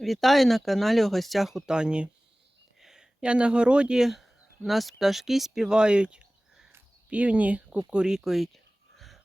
Вітаю на каналі у гостях у Тані. Я на городі, у нас пташки співають, півні кукурікають.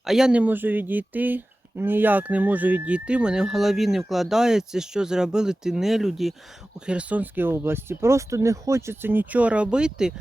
А я не можу відійти, ніяк не можу відійти. У мене в голові не вкладається, що зробили ті нелюді у Херсонській області. Просто не хочеться нічого робити.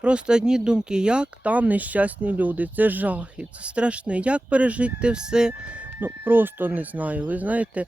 Просто одні думки, як там нещасні люди. Це жахи, це страшне. Як пережити все? Ну просто не знаю. Ви знаєте, те,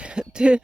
це,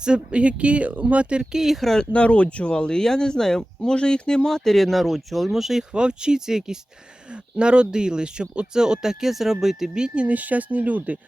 це які матерки їх народжували. Я не знаю, може їх не матері народжували, може їх вовчиці якісь народили, щоб оце отаке зробити. Бідні нещасні люди.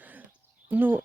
Ну,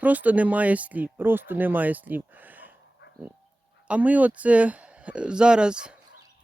просто немає слів, просто немає слів. А ми оце зараз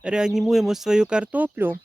реанімуємо свою картоплю.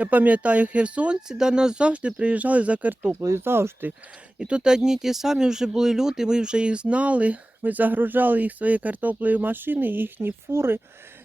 Я пам'ятаю, херсонці до нас завжди приїжджали за картоплею, завжди. І тут одні ті самі вже були люди, ми вже їх знали. Ми загружали їх своєю картоплею машини, їхні фури.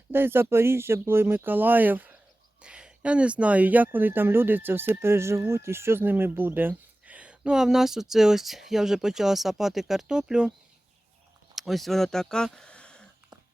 Да й Запоріжжя було, і Миколаїв. Я не знаю, як вони там люди це все переживуть і що з ними буде. Ну, а в нас оце ось я вже почала сапати картоплю. Ось вона така.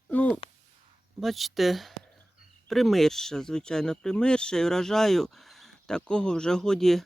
Ну, бачите, примирша, звичайно, примирша і врожаю такого вже годі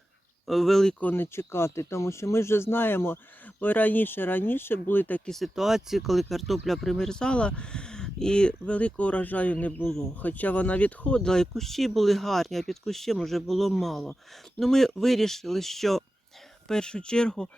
великого не чекати, тому що ми вже знаємо, бо раніше раніше були такі ситуації, коли картопля примерзала і великого урожаю не було. Хоча вона відходила, і кущі були гарні, а під кущем вже було мало. Ну, ми вирішили, що в першу чергу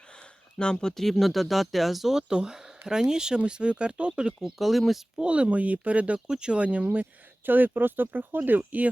нам потрібно додати азоту. Раніше ми свою картопельку, коли ми сполимо її перед окучуванням, ми, чоловік просто приходив і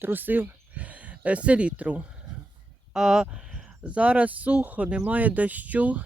трусив е, селітру. А зараз сухо, немає дощу,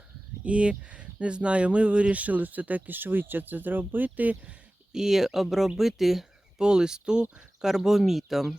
і не знаю, ми вирішили все-таки швидше це зробити і обробити по листу карбомітом.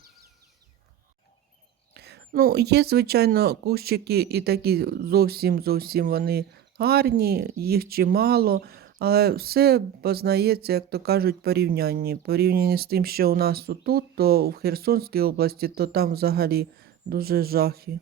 Ну, є, звичайно, кущики і такі зовсім зовсім вони гарні, їх чимало, але все познається, як то кажуть, порівнянні. Порівнянні з тим, що у нас тут, то в Херсонській області, то там взагалі дуже жахи.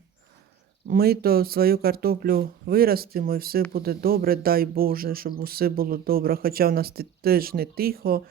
Ми то свою картоплю виростимо і все буде добре, дай Боже, щоб усе було добре. Хоча в нас теж не тихо,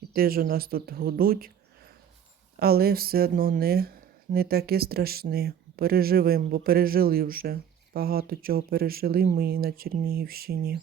і теж у нас тут гудуть, але все одно не, не таке страшне. Переживемо, бо пережили вже. Багато чого пережили ми на Чернігівщині.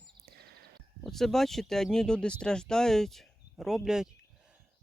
Оце бачите, одні люди страждають, роблять,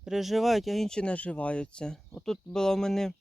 переживають, а інші наживаються. Отут була в мене,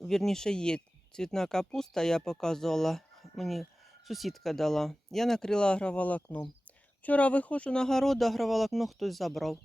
вірніше, є цвітна капуста, я показувала, мені сусідка дала. Я накрила агроволокном. Вчора виходжу на город, агроволокно хтось забрав.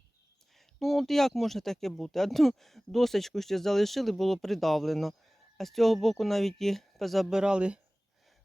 Ну, от як може таке бути? Одну досочку ще залишили, було придавлено, а з цього боку навіть і позабирали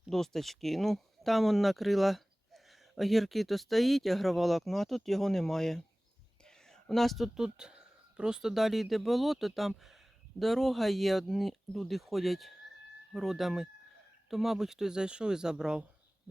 досточки. Ну, там он накрила огірки, то стоїть агроволокно, а тут його немає. У нас тут, тут просто далі йде болото, там дорога є, одні люди ходять родами, то, мабуть, хтось зайшов і забрав.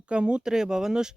Кому треба, воно ж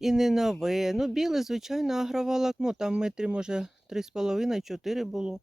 і не нове. Ну, біле, звичайно, агроволокно, там метрів, може, 3,5-4 було.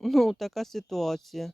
Ну, така ситуація.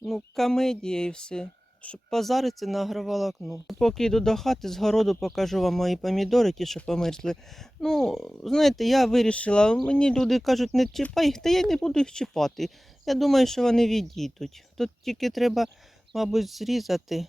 Ну, комедія і все. Щоб позаритися на агроволокно. Поки йду до хати, з городу покажу вам мої помідори, ті, що померзли. Ну, знаєте, я вирішила, мені люди кажуть, не чіпай їх, та я не буду їх чіпати. Я думаю, що вони відійдуть. Тут тільки треба, мабуть, зрізати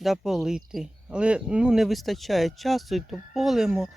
да полити. Але ну, не вистачає часу, і то полимо,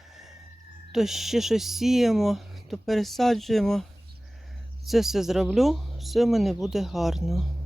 то ще щось сіємо, то пересаджуємо. Це все зроблю, все в мене буде гарно.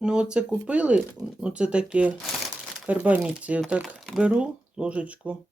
Ну, оце купили, оце таке карбаміці. Отак беру ложечку.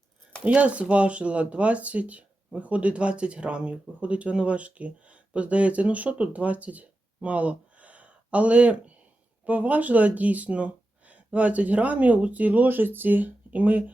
Ну, Я зважила 20, виходить 20 грамів. Виходить, воно важке. Бо здається, ну що тут 20 мало. Але поважила дійсно 20 грамів у цій ложиці, і ми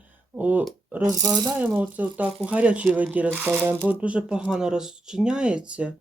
розбавляємо оце отак у гарячій воді розбавляємо, бо дуже погано розчиняється.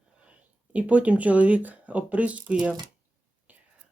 І потім чоловік оприскує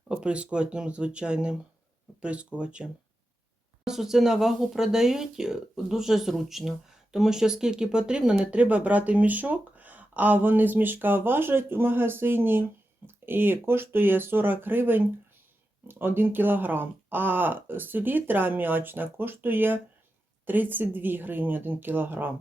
оприскувачем звичайним оприскувачем. У нас оце на вагу продають е, дуже зручно, тому що скільки потрібно, не треба брати мішок, а вони з мішка важать у магазині і коштує 40 гривень 1 кілограм, а селітра м'ячна коштує 32 гривні 1 кілограм.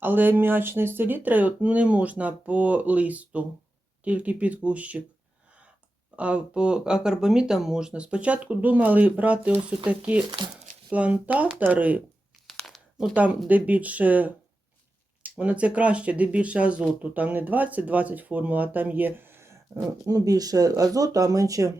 Але м'ячний селітра ну, не можна по листу, тільки під кущик. А, по, а карбамідом можна. Спочатку думали брати ось такі плантатори, ну там, де більше, воно це краще, де більше азоту. Там не 20-20 формула, а там є е, ну, більше азоту, а менше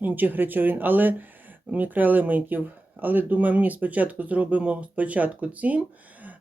інших речовин, але мікроелементів. Але думаю, мені спочатку зробимо спочатку цим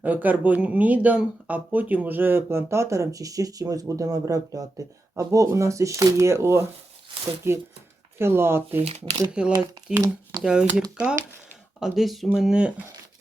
е, карбамідом, а потім уже плантатором чи ще чимось будемо обробляти. Або у нас ще є о, такі хелати. Це хелатин для огірка, а десь у мене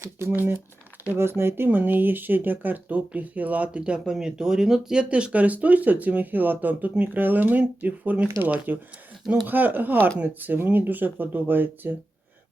тут у мене треба знайти, у мене є ще для картоплі хелати, для помідорів. Ну, я теж користуюся цими хелатами. Тут мікроелементи в формі хелатів. Ну, гарне це, мені дуже подобається.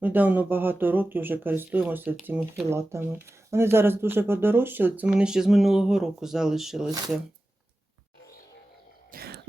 Ми давно багато років вже користуємося цими хілатами. Вони зараз дуже подорожчали, це мене ще з минулого року залишилося.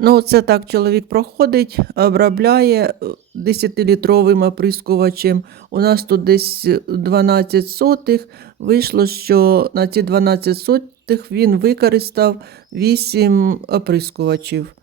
Ну, це так чоловік проходить, обробляє 10-літровим оприскувачем. У нас тут десь 12 сотих. Вийшло, що на ці 12 сотих він використав 8 оприскувачів.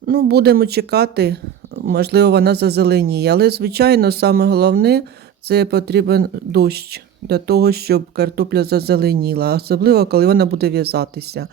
Ну, будемо чекати, можливо, вона зазеленіє. Але, звичайно, саме головне це потрібен дощ для того, щоб картопля зазеленіла, особливо коли вона буде в'язатися.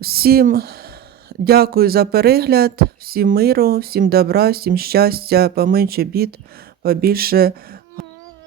Всім дякую за перегляд, всім миру, всім добра, всім щастя, поменше бід, побільше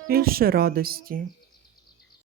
більше радості.